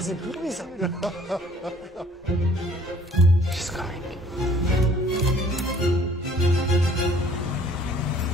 She's coming.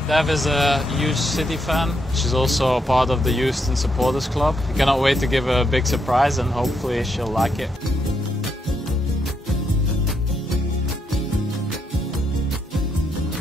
Dev is a huge City fan. She's also a part of the Houston Supporters Club. We cannot wait to give her a big surprise and hopefully she'll like it.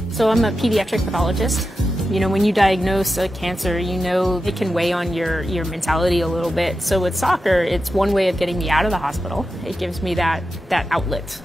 So I'm a pediatric pathologist. You know, when you diagnose a cancer, you know it can weigh on your, your mentality a little bit. So with soccer, it's one way of getting me out of the hospital. It gives me that, that outlet.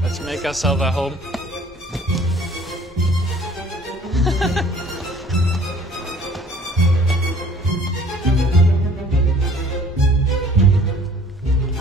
Let's make ourselves at home.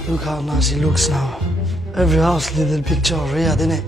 Look how nice he looks now. Every house little picture of Ria, isn't it?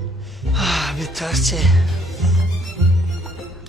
Ah, a bit thirsty.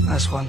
Nice one.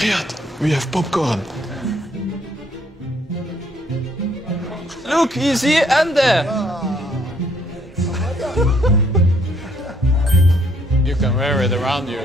Riyad, we have popcorn. Look, he's here and there. you can wear it around you.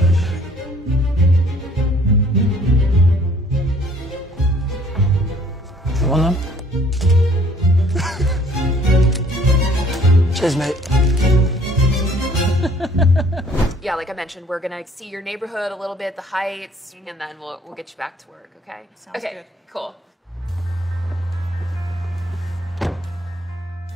Want them? Cheers, mate. Yeah, like I mentioned, we're gonna see your neighborhood a little bit, the heights, and then we'll we'll get you back to work. Okay. Sounds okay. good. Cool.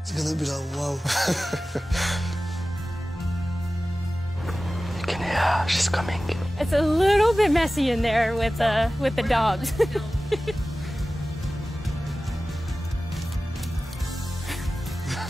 It's gonna be like, wow. you can hear she's coming. It's a little bit messy in there with, uh, with the dogs.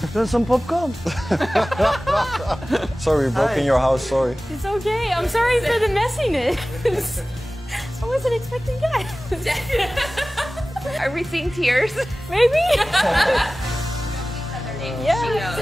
Want some popcorn? Sorry, we broke in your house, sorry. it's okay. I'm sorry for the messiness. I wasn't expecting that. Are we seeing tears? Maybe? yeah.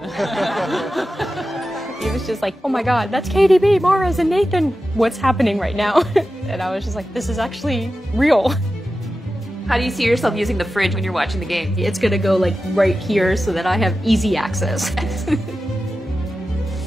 He was just like, oh my god, that's KDB, Mahrez, and Nathan. What's happening right now? and I was just like, this is actually real. How do you see yourself using the fridge when you're watching the game? It's gonna go like right here so that I have easy access.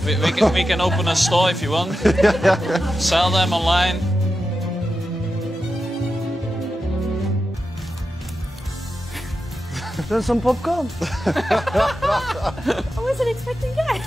We, we, can, we can open a store if you want. Sell them online. Want some popcorn? I wasn't expecting that.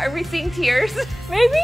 Are we seeing tears? Maybe?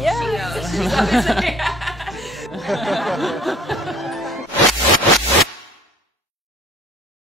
Yeah. ハハハ